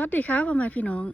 สวัสดีค่ะพ่อแม่พี่น้อง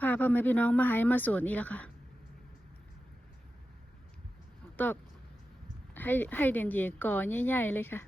พาพ่อแม่พี่น้องมาหายมาสวนอีกแล้วค่ะ ตอกให้ให้เด่นเยก่อใหญ่ๆเลยค่ะ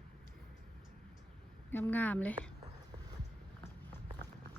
งามๆเลย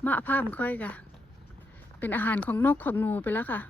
มะพร้ามค่อยค่ะ เป็นอาหารของนกของหนูไปแล้วค่ะ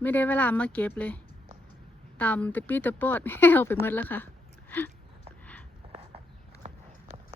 ไม่ได้เวลามาเก็บเลยตำตะปี้ตะปอดแห้วไปหมดแล้วค่ะ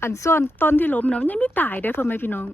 อันส่วนต้นที่ล้มเนาะยังไม่ตายได้พ่อแม่พี่น้อง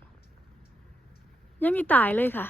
ยังม่ตายเลยค่ะ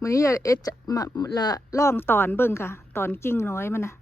มือนี้เอ็ดจะมาละล่องตอนเบิ่งค่ะ ตอนกิ่งน้อยมันนะ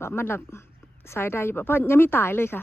ว่ามันแบบสายใดอยู่บ่เพราะยังไม่ตายเลยค่ะ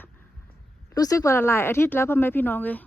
รู้สึกว่าหลายอาทิตย์แล้วพ่อแม่พี่น้องเลย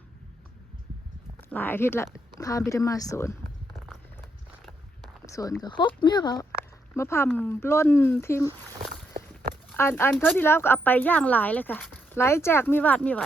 หลายอาทิตย์ละพาพิธมาสวนสวนก็ฮกเนี่ยเปล่ามาพามล้นที่อันอันเท่าที่แล้วก็เอาไปย่างหลายเลยค่ะหลายแจกมีวาดมีไหว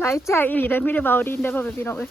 หลายแจกอีหลีได้ไม่ได้เบาดินได้พ่อแม่พี่น้องเอ้ย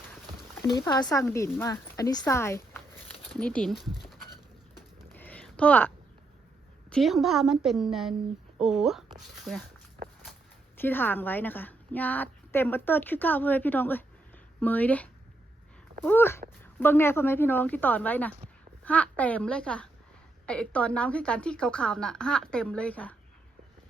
อันนี้พาสั่งดินมา อันนี้ทราย อันนี้ดิน เพราะว่าที่ของพามันเป็นอันโอ้เนี่ยที่ทางไว้นะคะญาติเต็มบัตเติร์ดคือเก้าพ่อแม่พี่น้องเอ้ยเมยเด้อู้ยเบิ้งแน่พ่อแม่พี่น้องที่ตอนไว้นะฮะเต็มเลยค่ะ ไอไอ้ตอนน้ำคือการที่ขาวๆน่ะฮะเต็มเลยค่ะ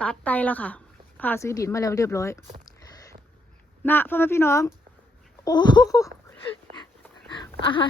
ตัดไตแล้วค่ะ พาซื้อดินมาแล้วเรียบร้อย นะพ่อแม่พี่น้อง โอ้โห อาหาร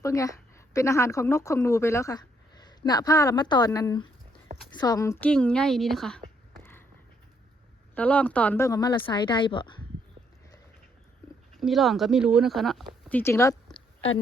เป็นไงเป็นอาหารของนกของหนูไปแล้วค่ะหน้าผ้าละมาตอนนั้นสองกิ่งใหญ่นี่นะคะแล้วลองตอนเบิ่งว่ามันละสายใดบ่มีลองก็ไม่รู้นะคะเนาะจริง ๆ แล้วอัน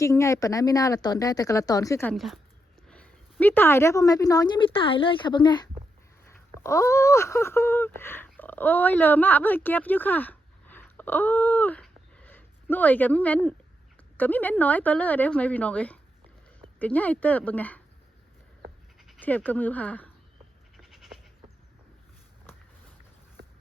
กิ่งใหญ่ปะนั้นไม่น่าละตอนได้แต่กละตอนคือกันค่ะมีตายได้พ่อแม่พี่น้องยังมีตายเลยค่ะเบิ่งไงโอ้โอ้ยเหลือมากเพื่อเก็บอยู่ค่ะ โอ้ น่วยก็มีแม่นก็มีแม่นน้อยเปลเลยเด้พ่อแม่พี่น้องเอ้ยก็ใหญ่เติบบิ่งไงเทียบกับมือพา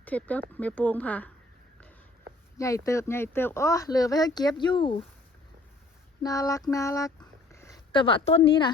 เทียบกับแม่โปงพาใหญ่เติบใหญ่เติบอ๋อเหลือไว้ให้เก็บอยู่น่ารักน่ารัก แต่ว่าต้นนี้นะ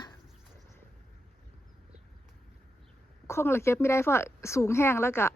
คงละเก็บไม่ได้เพราะสูงแห้งแล้วกะ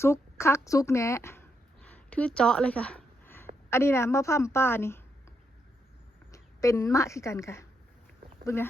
ซุกคักซุกแหนะถือเจาะเลยค่ะ อันนี้นะมะพร้าวป้านี่ เป็นมะคือกันค่ะเบิ่งนะ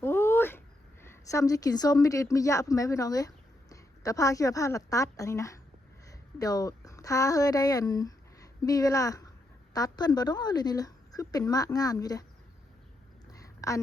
โอ้ยซ้ำจะกินส้มไม่ไดดไม่ยะพ่อแม่พี่น้องเอ้ยแต่ผ้าคิดว่าผ้าละตัดอันนี้นะเดี๋ยวถ้าเฮ้ยได้อันมีเวลาตัดเพิ่อนบ่ต้องเลยนี่เลยคือเป็นมะงามอยู่เด้ออัน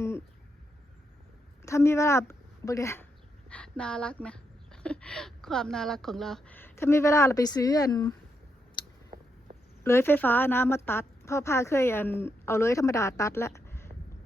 ถ้ามีเวลาบิ่งเด้น่ารักนะ ความน่ารักของเรา ถ้ามีเวลาเราไปซื้ออัน เลยไฟฟ้านะมาตัดพ่อพาเคยอันเอาเลยธรรมดาตัดแล้ว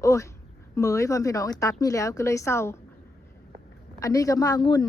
โอ้ยเหมยพ่อพี่น้องตัดมีแล้วก็เลยเศร้า อันนี้ก็มางุ่นย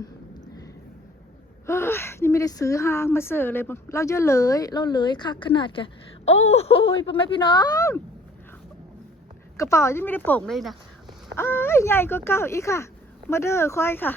นี่ไม่ได้ซื้อห้างมาเสิร์ฟเลยเราเยอะเลยเราเลยคักขนาดแกโอ้ยพ่อแม่พี่น้อง กระเป๋ายังไม่ได้โป่งเลยนะอ้ายใหญ่กว่าเก่าอีกค่ะ มาเด้อควายค่ะ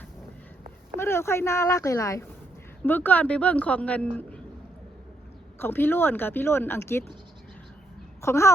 มาเด้อควายน่ารักหลายๆเมื่อก่อนไปเบิ่งของเงิน ของพี่โลนกับพี่โลนอังกฤษ ของเฮา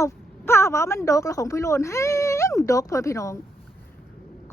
ผ้าว่ามันดกแล้วของพี่โลนแห้งดกเพื่อนพี่น้อง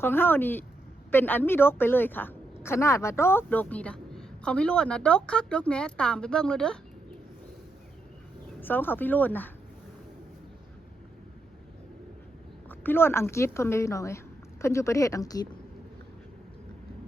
ของเฮานี่เป็นอันมีดกไปเลยค่ะ ขนาดว่าดกดกนี่นะของพี่โลนนะดกคักดกแน่ตามไปเบิ่งเลยเด้อสองของพี่โลนนะพี่โลนอังกฤษเพิ่นเป็นพี่น้องเลยเพิ่อนอยู่ประเทศอังกฤษ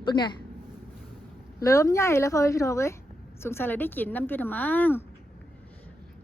เบิ่งไงเริ่มใหญ่แล้วพ่อพี่น้องเอ้ยสงสัยเลยได้กินน้ำจุนมัง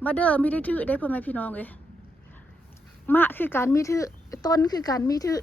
มาเด้อมีได้ถือได้พ่อแม่พี่น้องเลยมะคือการมีถือต้นคือการมีถือ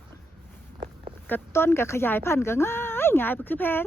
กับต้นกับขยายพันธุ์ก็ง่ายง่ายเพราะคือแพง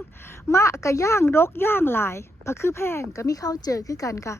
มะกับย่างรกย่างหลายเพราะคือแพงก็มีเข้าเจอคือกันค่ะ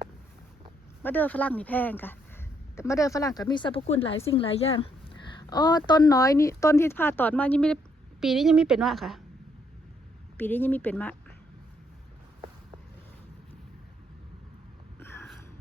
มาเด้อฝรั่งนี่แพงค่ะ แต่มาเด้อฝรั่งก็มีสรรพคุณหลายสิ่งหลายอย่างอ๋อต้นน้อยนี่ต้นที่พาตอดมายังไม่ไดปีนี้ยังไม่เป็นมะค่ะ ปีนี้ยังไม่เป็นมะ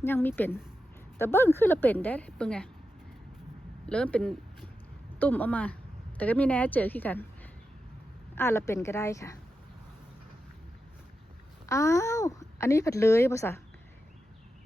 ยังไม่เป็น แต่เบิ้งขึ้นละเป็นได้เบิ้งไงเริ่มเป็นตุ่มออกมา แต่ก็ไม่แน่เจอคือกันอ่าละเป็นก็ได้ค่ะ อ้าว อันนี้ผัดเลยภาษา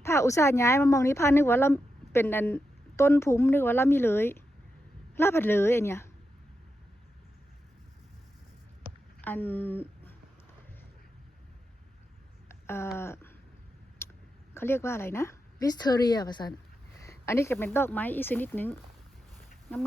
ผ้าอุตสาห์ย้ายมามองนี้ผ้านึกว่าเราเป็นอันต้นพุ่มนึกว่าเรามีเลยลาผัดเลยอันเนี้ยอัน เอ่อ เขาเรียกว่าอะไรนะวิสเทเรียภาษาอันนี้ก็เป็นดอกไม้อีกชนิดนึง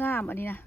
งามๆอันนี้นะ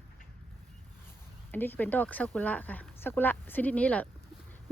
อันนี้เป็นดอกซากุระค่ะซากุระชนิดนี้แหละ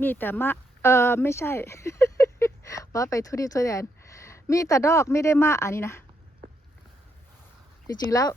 มีแต่มะเออไม่ใช่ ว่าไปทุดีทุแดน มีแต่ดอกไม่ได้มากอันนี้นะ จริงๆแล้ว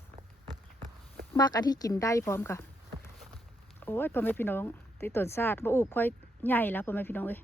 มากอันที่กินได้พร้อมค่ะ โอ้ยพ่อแม่พี่น้องตีต้นซาดมาอูบค่อยใหญ่แล้วพ่อแม่พี่น้องเอ้ย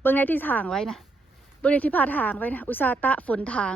เบิ่งในที่ทางไว้นะ เบิ่งในที่พาทางไว้นะอุตสาตะฝนทาง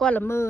ก้อนละมือ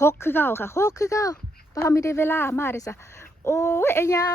หกคือเก่าค่ะหกคือเก่าป้าม่ได้เวลามาเลยสะโอ้ยไอ้ยา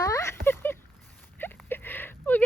โอเค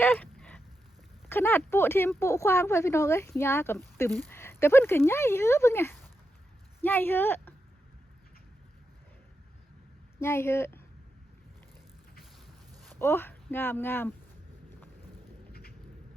ขนาดปุทีมปุควางไปพี่น้องเอ้ยยากับตึมแต่เพิ่นก็ใหญ่เฮ้อเพิ่นเนี่ยใหญ่เฮ้อใหญ่เฮ้อโอ้งามงาม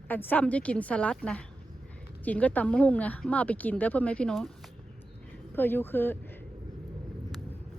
อันซ้ำจะกินสลัดนะ กินก็ตำมะฮุ่งนะมาเอาไปกินเด้อพ่อแม่พี่น้อง เพื่ออยู่คือ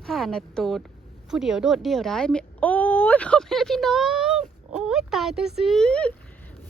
ผ่านะโตดผู้เดียวโดดเดี่ยวได้ไม่โอ้ยพ่อแม่พี่น้อง โอ้ยตายแต่ซื้อ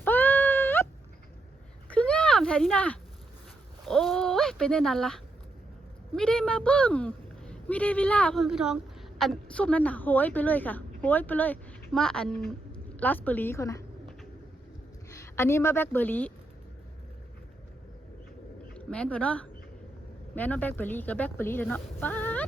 ป๊าดคืองามแท้นี่นะโอ้ยเป็นได้นั้นละไม่ได้มาเบิ้งไม่ได้เวลาพ่อพี่น้อง อันส้มนั้นน่ะโหยไปเลยค่ะโหยไปเลย มาอันราสเบอร์รี่เขานะอันนี้มาแบล็คเบอร์รี่ แม่นปะเนาะแม่นว่าแบล็คเบอร์รี่กับแบล็คเบอร์รี่เด้อเนาะป๊าด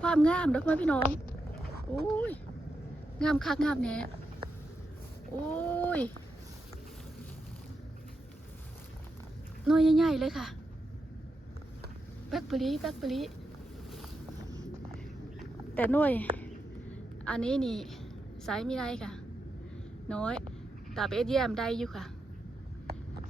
ความงามเด้อพ่อพี่น้องโอ้ยงามคักงามแหน่โอ้ยน่วยใหญ่ๆเลยค่ะ แบล็คเบอร์รี่แบล็คเบอร์รี่แต่น่วยอันนี้นี่ส์ไม่ได้ค่ะ น้อยแต่ไปเอเยี่ยมได้อยู่ค่ะ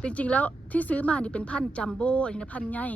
จริงๆ แล้วที่ซื้อมานี่เป็นพันธุ์จัมโบ้อันนี้นะพันธุ์ใหญ่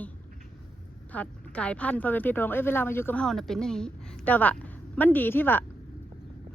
ผัดกายพันธุ์พอเป็นพี่น้องเอ้ยเวลามาอยู่กับเฮาน่ะเป็นอย่างนี้ แต่ว่ามันดีที่ว่า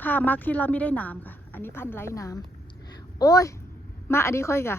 ผ้ามักที่เราไม่ได้น้ำค่ะ อันนี้พันธุ์ไร้น้ำโอ้ย มาอันนี้ค่อยค่ะ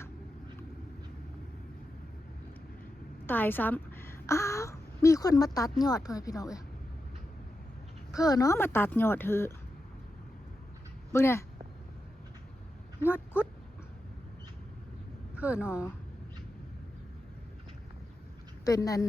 ตายซ้ำอ้าวมีคนมาตัดยอดพ่อแม่พี่น้องเอ้ยเพื่อเนาะมาตัดยอดเธอะบิ่งเนี่ยยอดกุด อเนาะเป็นอัน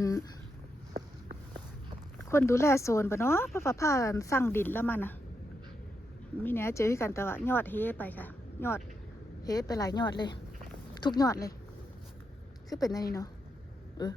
คนดูแลโซนปะเนาะพระว่าผ้าสั่งดินแล้วมันนะมีแน่เจอกันแต่ว่ายอดเฮไปค่ะ ยอดเฮไปหลายยอดเลย ทุกยอดเลย คือเป็นอันนี้เนาะเออ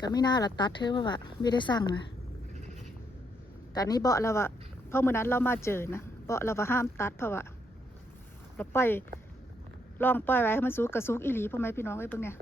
ก็ไม่น่าละตัดเธอว่าแบบไม่ได้สั่งนะแต่นี้เบาะเราอะเพราะเมื่อนั้นเรามาเจอนะเบาะเราว่าห้ามตัดเพราะว่าเราไป ลองปล่อยไว้ให้มันสุกกระซุกอีหลีพ่อแม่พี่น้องไอ้เบิ่งเนี่ย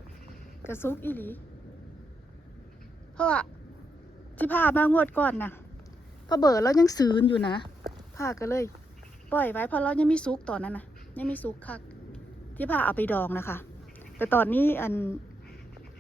กระซุกอีหลี เพราะว่าที่พามางวดก่อนนะพอเบิดเรายังซืนอยู่นะพาก็เลย ปล่อยไว้เพราะเรายังไม่ซุกตอนนั้นนะยังไม่ซุกคัก ที่พาเอาไปดองนะคะ แต่ตอนนี้อัน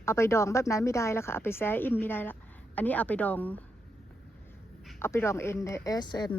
เอาไปดองแบบนั้นไม่ได้แล้วค่ะเอาไปแซ่อิ่มไม่ได้ละอันนี้เอาไปดอง เอาไปดองเอ็นเอสเอ็น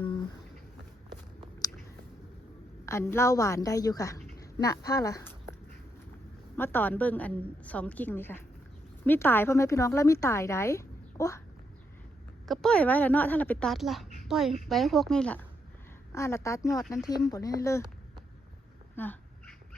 อันเหล้าหวานได้อยู่ค่ะ นะผ้าละมาตอนเบิ่งอันสองกิ่งนี่ค่ะ มีตายพ่อแม่พี่น้องแล้วมีตายได้โอ้ก็ปล่อยไว้ล้วเนาะถ้าเราไปตัดละปล่อยไว้พวกนี่ละอ่าเราตัดยอดนั้นทิมบนนี้เลยนะ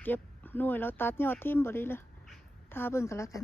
เก็บหน่วยแล้วตัดยอดทิมบนนี้เลยถ้าเบิ่งกันแล้วกัน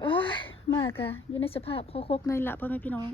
โอ้ยมากะอยู่ในสภาพโคกๆในละพ่อแม่พี่น้อง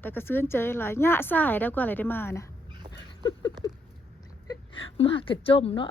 แต่ก็ซื้อเจอหลายยะสายได้กว่าอะไรได้มานะ มากกระจมเนาะ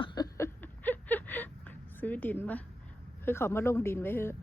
ซื้อดินมาคือเขามาลงดินไว้เถอะ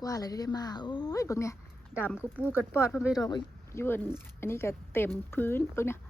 กว่าอะไรได้มาโอ้ยเบิ่งเนี่ยดำกูปูกันปอดเพิ่นไปรองอยยวนอันนี้ก็เต็มพื้นเบิ่งเนี่ย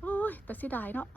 โอ้ยแต่เสิดายเนาะ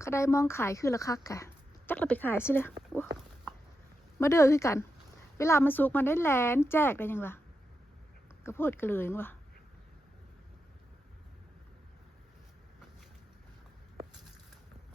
เขาได้มองขายคือละคักกะจักเราไปขายสิเลยมาเด้อคือกัน เวลามันสุกมันได้แลนแจกได้ยังวะกระโพดกระเลยยังวะ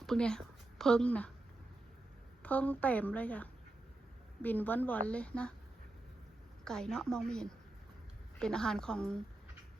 เบิ่งเนี่ยเพิ่งนะเพิ่งเต็มเลยค่ะบินว่อนๆเลยนะ ไก่เนาะมองไม่เห็น เป็นอาหารของ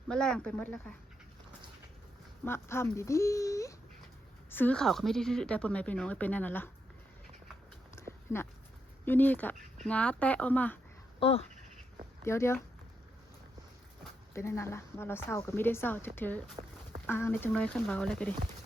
แมลงไปหมดแล้วค่ะมะพร้าวดีๆซื้อเขาวก็ไม่ได้ซื้อได้ปนไหมไปน้องเป็นนั่นน่ะละน่ะอยู่นี่กะงาแตะออกมา โอ้เดี๋ยวเดี๋ยวเป็นนั่นน่ะละว่าเราเศร้าก็ไม่ได้เศร้าจักเธออ้างในจังเลยขั้นเบาแล้วก็ดิโอ้ย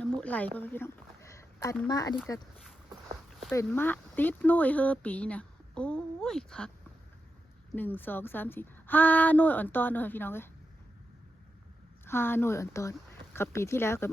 น้ำมูกไหลไปพี่น้องอันมาอันนี้ก็เป็นมะติดน่วยเฮอปีน่ะโอ้ยคักหนึ่งสองสามสี่ห้าน่วยอ่อนตอนเลยพี่น้องเลยห้าน่วยอ่อนตอนกับปีที่แล้วก็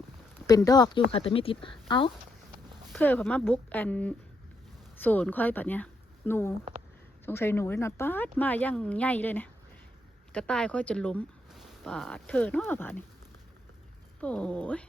เป็นดอกอยู่ค่ะแต่ไม่ติด เอาเพื่อผมมาบุกอันโซนค่อยปัดเนี่ยหนู สงสัยหนูนี่นอนปาดมาย่างใหญ่เลยนะกระต่ายค่อยจะล้มปาดเธอเนาะปาดนี่โอ้ย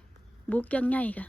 บุกย่างใหญ่ค่ะ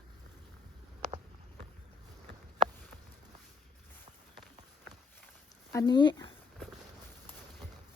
อันนี้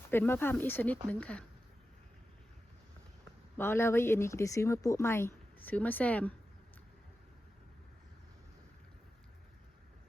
เป็นมะพร้าวอีกชนิดหนึ่งค่ะบอกแล้วว่าอันนี้ก็ได้ซื้อมาปลูกใหม่ ซื้อมาแซม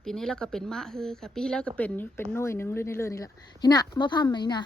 ปีนี้เราก็เป็นมะเฮอค่ะ ปีที่แล้วก็เป็นอยู่เป็นหน่วยหนึ่งเลยนี่เลยนี่แหละนี่นะมะพร้าวอันนี้นะ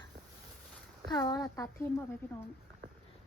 ถ้าว่าเราตัดทิ้งบ่ไหมพี่น้อง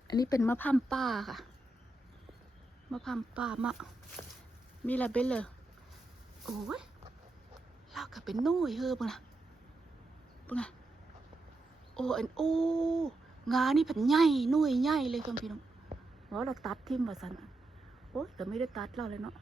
อันนี้เป็นมะพร้าวป้าค่ะ มะพร้าวป้ามะมีอะเป็นเลยโอ้ยเราก็เป็นหน่ยเฮ้อปุ่นนะปุ่นนะโอ้อันโอ้งานี่ผันใหญ่หน่ยใหญ่เลยค่ะพี่น้องว่าเราตัดทิ้งว่าสันโอ้ยแต่ไม่ได้ตัดเราเลยเนาะ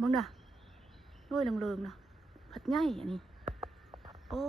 มึงนะด้วยเริงๆนะผัดใหญ่อันนี้โอ้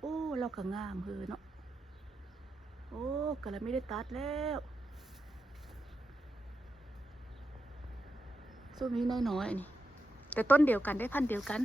โอ้เราก็งามเฮ้อเนาะโอ้ก็เลยไม่ได้ตัดแล้ว ช่วงนี้น้อยๆอันนี้แต่ต้นเดียวกันได้พันธุ์เดียวกัน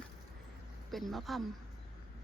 เป็นมะพร้าว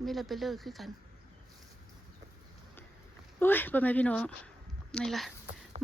ไม่เลยไปเลิกคือกันอุ้ยพ่อแม่พี่น้องนี่ล่ะ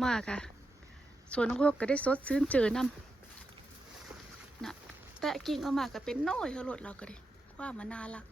มากค่ะส่วนน้องพวกก็ได้สดซื้นเจอน้ำแตะกิ่งเอามาก็เป็นน้อยเขาลดเราก็ดิว่ามันน่ารัก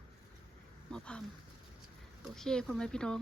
มาพัมโอเคพ่อแม่พี่น้อง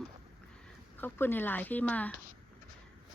ขอบคุณในหลายๆที่มา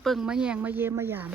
เปิ่งมาแยงมาเยี่ยมมายาม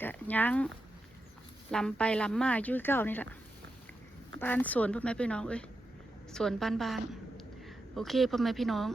กะยั้งลำไปลำมายุ่ยเก้านี่แหละบ้านสวนพ่อแม่พี่น้องเอ้ยสวนบ้านบ้านโอเคพ่อแม่พี่น้อง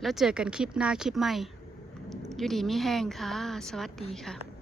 แล้วเจอกันคลิปหน้าคลิปใหม่อยู่ดีไม่แห้งค่ะ สวัสดีค่ะ